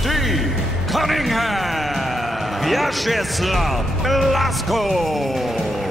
Steve Cunningham. Vyacheslav Glazkov.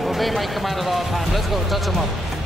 Obey my command at all times. Let's go. Touch him up.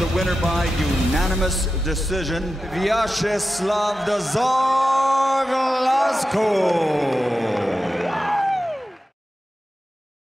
The winner by unanimous decision, Vyacheslav Dazar Glazkov.